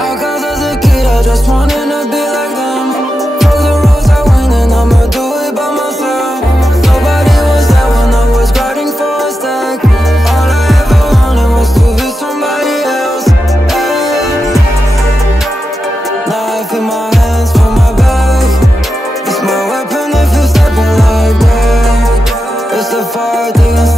I as a kid I just wanted to be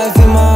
life in my